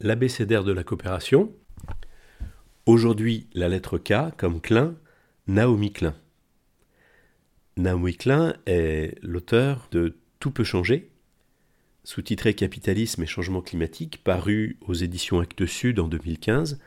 l'abécédaire de la coopération. Aujourd'hui, la lettre K comme Klein, Naomi Klein. Naomi Klein est l'auteur de Tout peut changer, sous-titré Capitalisme et changement climatique, paru aux éditions Actes Sud en 2015,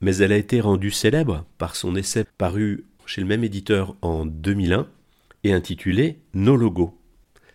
mais elle a été rendue célèbre par son essai paru chez le même éditeur en 2001 et intitulé Nos logos.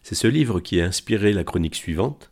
C'est ce livre qui a inspiré la chronique suivante,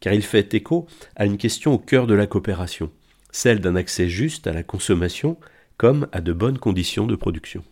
car il fait écho à une question au cœur de la coopération, celle d'un accès juste à la consommation comme à de bonnes conditions de production.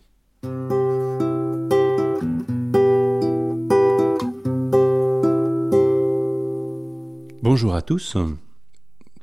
Bonjour à tous.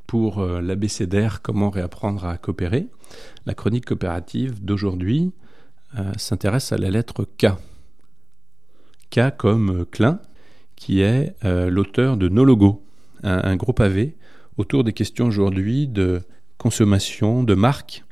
Pour euh, l'abécédaire Comment réapprendre à coopérer, la chronique coopérative d'aujourd'hui euh, s'intéresse à la lettre K. K comme Klein, qui est euh, l'auteur de Nos logos, un, gros pavé autour des questions aujourd'hui de consommation, de marque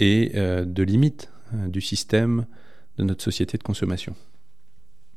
et euh, de limites euh, du système de notre société de consommation.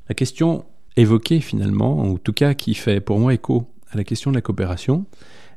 La question évoquée finalement, ou en tout cas qui fait pour moi écho à la question de la coopération,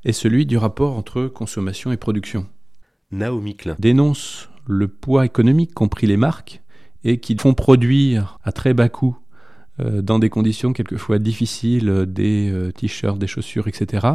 est celui du rapport entre consommation et production. Naomi Klein dénonce le poids économique compris les marques et qui font produire à très bas coût dans des conditions quelquefois difficiles, euh, des euh, t-shirts, des chaussures, etc.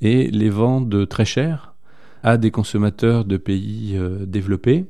Et les vendent très cher à des consommateurs de pays développés,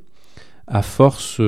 à force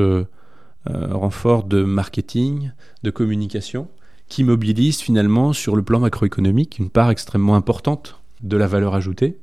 renfort de marketing, de communication, qui mobilisent finalement sur le plan macroéconomique une part extrêmement importante de la valeur ajoutée.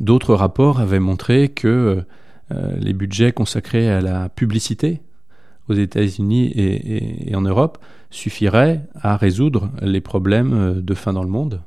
D'autres rapports avaient montré que les budgets consacrés à la publicité aux États-Unis et, en Europe suffirait à résoudre les problèmes euh, de faim dans le monde.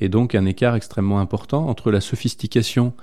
Et donc un écart extrêmement important entre la sophistication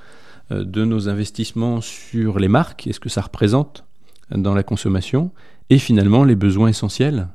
euh, de nos investissements sur les marques et ce que ça représente dans la consommation, et finalement les besoins essentiels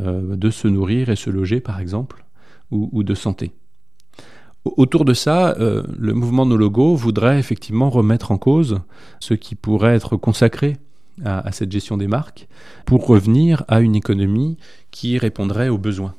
euh, de se nourrir et se loger, par exemple, ou, de santé. Autour de ça, le mouvement No Logo voudrait effectivement remettre en cause ce qui pourrait être consacré à, cette gestion des marques pour revenir à une économie qui répondrait aux besoins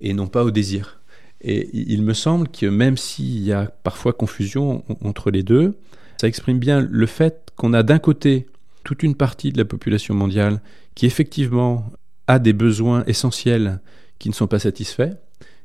et non pas aux désirs. Et il me semble que même s'il y a parfois confusion entre les deux, ça exprime bien le fait qu'on a d'un côté toute une partie de la population mondiale qui effectivement a des besoins essentiels qui ne sont pas satisfaits,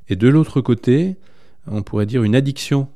et de l'autre côté, on pourrait dire une addiction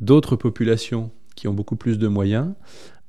d'autres populations qui ont beaucoup plus de moyens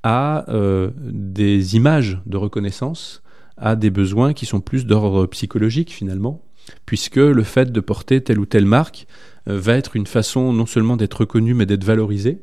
à euh, des images de reconnaissance, à des besoins qui sont plus d'ordre psychologique finalement, puisque le fait de porter telle ou telle marque euh, va être une façon non seulement d'être reconnu mais d'être valorisé,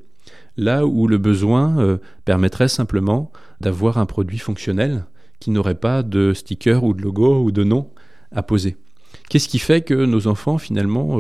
là où le besoin euh, permettrait simplement d'avoir un produit fonctionnel qui n'aurait pas de sticker ou de logo ou de nom à poser. Qu'est-ce qui fait que nos enfants finalement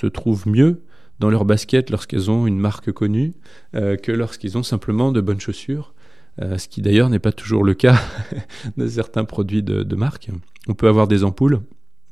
se trouvent mieux dans leur basket lorsqu'elles ont une marque connue euh, que lorsqu'ils ont simplement de bonnes chaussures, euh, ce qui d'ailleurs n'est pas toujours le cas de certains produits de, marque. On peut avoir des ampoules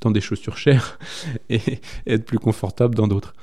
dans des chaussures chères et, être plus confortable dans d'autres.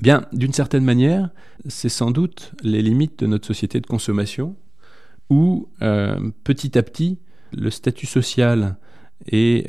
Bien, d'une certaine manière, c'est sans doute les limites de notre société de consommation où euh, petit à petit, le statut social et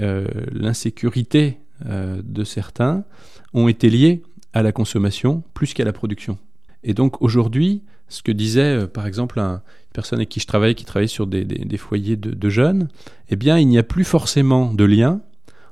l'insécurité de certains ont été liés à la consommation plus qu'à la production. Et donc aujourd'hui, ce que disait euh, par exemple une personne avec qui je travaille, qui travaille sur des, foyers de, jeunes, eh bien il n'y a plus forcément de lien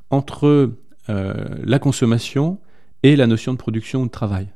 entre euh, la consommation et la notion de production ou de travail.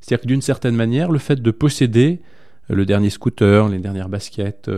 C'est-à-dire que d'une certaine manière, le fait de posséder euh, le dernier scooter, les dernières baskets,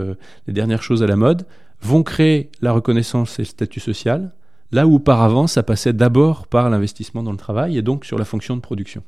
les dernières choses à la mode, vont créer la reconnaissance et le statut social, là où auparavant ça passait d'abord par l'investissement dans le travail et donc sur la fonction de production.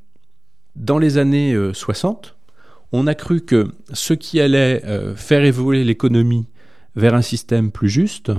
Dans les années 60, euh, on a cru que ce qui allait euh, faire évoluer l'économie vers un système plus juste,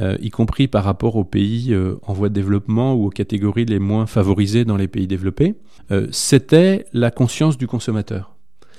euh, y compris par rapport aux pays en voie de développement ou aux catégories les moins favorisées dans les pays développés, c'était la conscience du consommateur.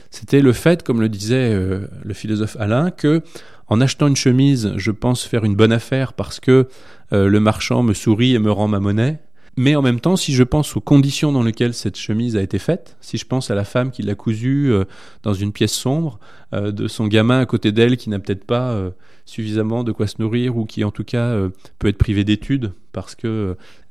c'était le fait, comme le disait le philosophe Alain, que en achetant une chemise, je pense faire une bonne affaire parce que euh, le marchand me sourit et me rend ma monnaie. Mais en même temps, si je pense aux conditions dans lesquelles cette chemise a été faite, si je pense à la femme qui l'a cousue euh, dans une pièce sombre, euh, de son gamin à côté d'elle qui n'a peut-être pas suffisamment de quoi se nourrir ou qui en tout cas peut être privé d'études parce que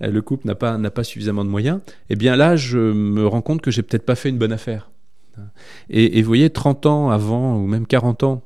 le couple n'a pas, pas suffisamment de moyens, eh bien là, je me rends compte que j'ai peut-être pas fait une bonne affaire. Et, et vous voyez, 30 ans avant, ou même 40 ans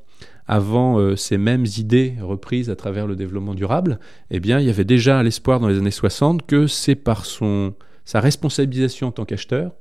avant euh, ces mêmes idées reprises à travers le développement durable, eh bien, il y avait déjà l'espoir dans les années 60 que c'est par son, sa responsabilisation en tant qu'acheteur,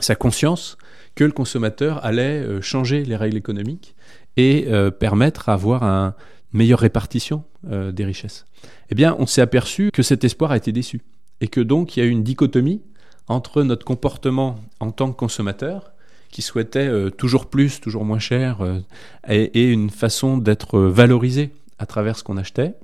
sa conscience, que le consommateur allait euh, changer les règles économiques et euh, permettre à avoir une meilleure répartition des richesses. Eh bien, on s'est aperçu que cet espoir a été déçu et que donc il y a eu une dichotomie entre notre comportement en tant que consommateur qui souhaitait euh, toujours plus, toujours moins cher, euh, et, une façon d'être valorisé à travers ce qu'on achetait.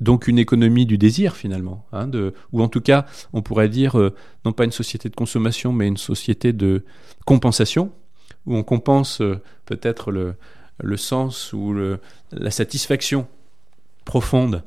Donc une économie du désir finalement, hein, ou en tout cas on pourrait dire euh, non pas une société de consommation mais une société de compensation, où on compense peut-être le, le, sens ou la satisfaction profonde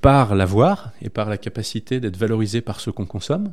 par l'avoir et par la capacité d'être valorisé par ce qu'on consomme,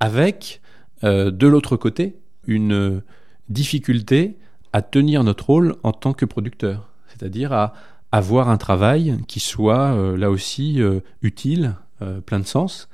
avec de l'autre côté une difficulté à tenir notre rôle en tant que producteur, c'est-à-dire à avoir un travail qui soit euh, là aussi euh, utile, euh, plein de sens.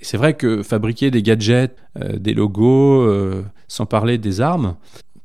Et c'est vrai que fabriquer des gadgets, des logos, sans parler des armes,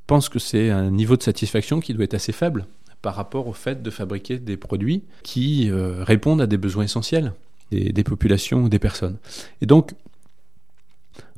pense que c'est un niveau de satisfaction qui doit être assez faible par rapport au fait de fabriquer des produits qui répondent à des besoins essentiels des, des, populations ou des personnes. Et donc,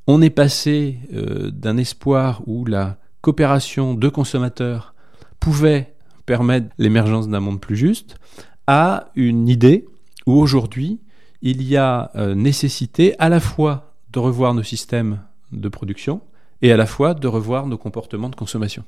on est passé d'un espoir où la coopération de consommateurs pouvait permettre l'émergence d'un monde plus juste, à une idée où aujourd'hui il y a euh, nécessité à la fois de revoir nos systèmes de production et à la fois de revoir nos comportements de consommation.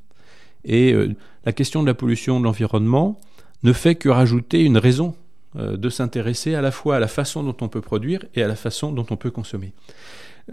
Et euh, la question de la pollution de l'environnement ne fait que rajouter une raison euh, de s'intéresser à la fois à la façon dont on peut produire et à la façon dont on peut consommer.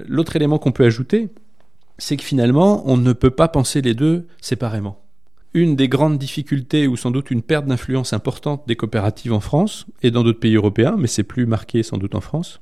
L'autre élément qu'on peut ajouter, c'est que finalement, on ne peut pas penser les deux séparément. Une des grandes difficultés, ou sans doute une perte d'influence importante des coopératives en France et dans d'autres pays européens, mais c'est plus marqué sans doute en France,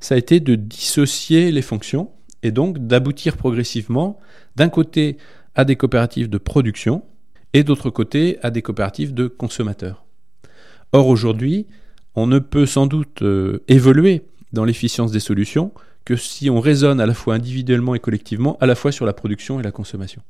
ça a été de dissocier les fonctions et donc d'aboutir progressivement d'un côté à des coopératives de production et d'autre côté à des coopératives de consommateurs. Or aujourd'hui, on ne peut sans doute euh, évoluer dans l'efficience des solutions que si on raisonne à la fois individuellement et collectivement, à la fois sur la production et la consommation.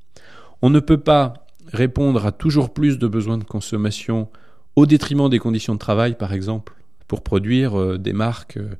On ne peut pas répondre à toujours plus de besoins de consommation au détriment des conditions de travail, par exemple, pour produire euh, des marques euh,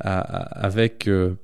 avec euh,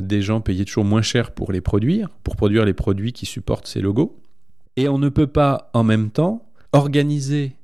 des gens payés toujours moins cher pour les produire, pour produire les produits qui supportent ces logos. Et on ne peut pas en même temps organiser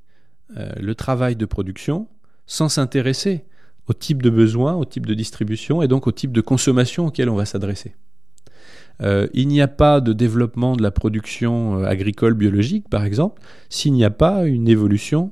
le travail de production sans s'intéresser au type de besoin, au type de distribution et donc au type de consommation auquel on va s'adresser. Euh, il n'y a pas de développement de la production euh, agricole biologique, par exemple, s'il n'y a pas une évolution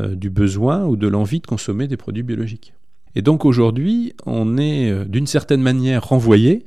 euh, du besoin ou de l'envie de consommer des produits biologiques. Et donc aujourd'hui, on est d'une certaine manière renvoyé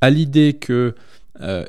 à l'idée que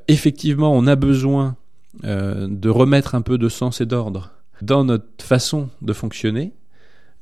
effectivement on a besoin de remettre un peu de sens et d'ordre dans notre façon de fonctionner,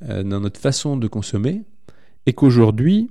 dans notre façon de consommer, et qu'aujourd'hui,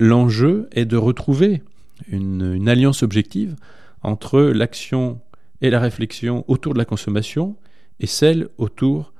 l'enjeu est de retrouver une, alliance objective entre l'action et la réflexion autour de la consommation et celle autour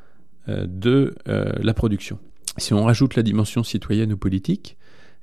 euh, de euh, la production. Si on rajoute la dimension citoyenne ou politique,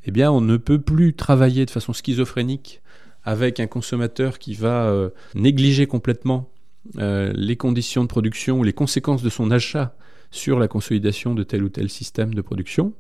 eh bien, on ne peut plus travailler de façon schizophrénique avec un consommateur qui va négliger complètement les conditions de production ou les conséquences de son achat sur la consolidation de tel ou tel système de production.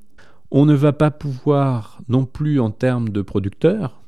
On ne va pas pouvoir non plus en termes de producteurs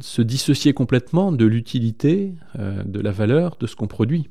se dissocier complètement de l'utilité, euh, de la valeur de ce qu'on produit.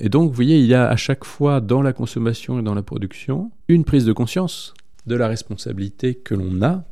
Et donc, vous voyez, il y a à chaque fois dans la consommation et dans la production une prise de conscience de la responsabilité que l'on a,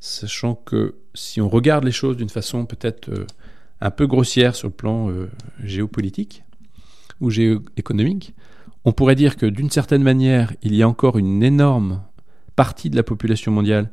sachant que si on regarde les choses d'une façon peut-être euh, un peu grossière sur le plan euh, géopolitique ou géoéconomique, on pourrait dire que d'une certaine manière, il y a encore une énorme partie de la population mondiale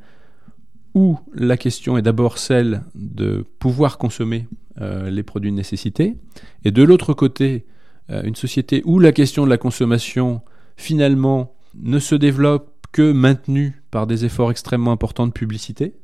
où la question est d'abord celle de pouvoir consommer les produits de nécessité, et de l'autre côté, une société où la question de la consommation, finalement, ne se développe que maintenue par des efforts extrêmement importants de publicité,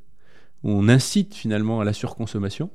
où on incite finalement à la surconsommation.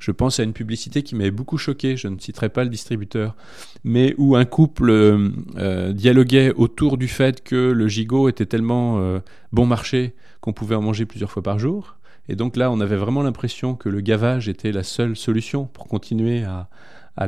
Je pense à une publicité qui m'avait beaucoup choqué, je ne citerai pas le distributeur, mais où un couple euh, dialoguait autour du fait que le gigot était tellement euh, bon marché qu'on pouvait en manger plusieurs fois par jour. Et donc là, on avait vraiment l'impression que le gavage était la seule solution pour continuer à,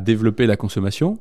développer la consommation.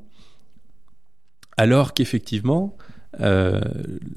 Alors qu'effectivement, euh,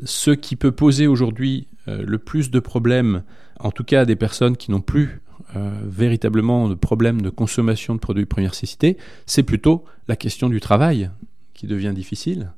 ce qui peut poser aujourd'hui le plus de problèmes, en tout cas à des personnes qui n'ont plus euh, véritablement de problèmes de consommation de produits de première nécessité, c'est plutôt la question du travail qui devient difficile,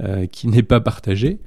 euh, qui n'est pas partagée.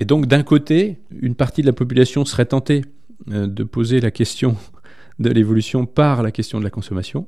Et donc d'un côté, une partie de la population serait tentée euh, de poser la question de l'évolution par la question de la consommation,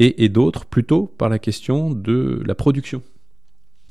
et, d'autres plutôt par la question de la production.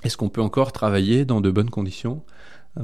Est-ce qu'on peut encore travailler dans de bonnes conditions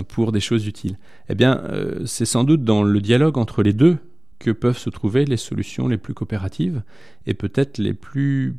pour des choses utiles? Eh bien, c'est sans doute dans le dialogue entre les deux que peuvent se trouver les solutions les plus coopératives et peut-être les plus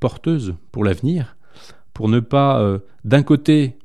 porteuses pour l'avenir, pour ne pas, euh, d'un côté,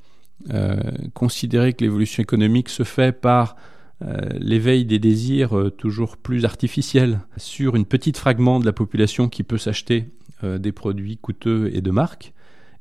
euh, considérer que l'évolution économique se fait par euh, l'éveil des désirs toujours plus artificiels sur une petite fragment de la population qui peut s'acheter des produits coûteux et de marque,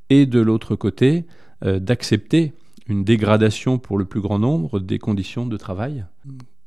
et de l'autre côté, d'accepter une dégradation pour le plus grand nombre des conditions de travail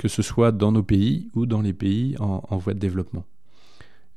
que ce soit dans nos pays ou dans les pays en, voie de développement.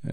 Euh,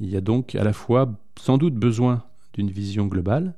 il y a donc à la fois sans doute besoin d'une vision globale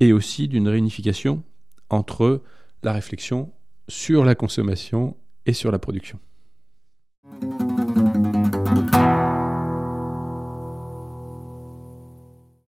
et aussi d'une réunification entre la réflexion sur la consommation et sur la production.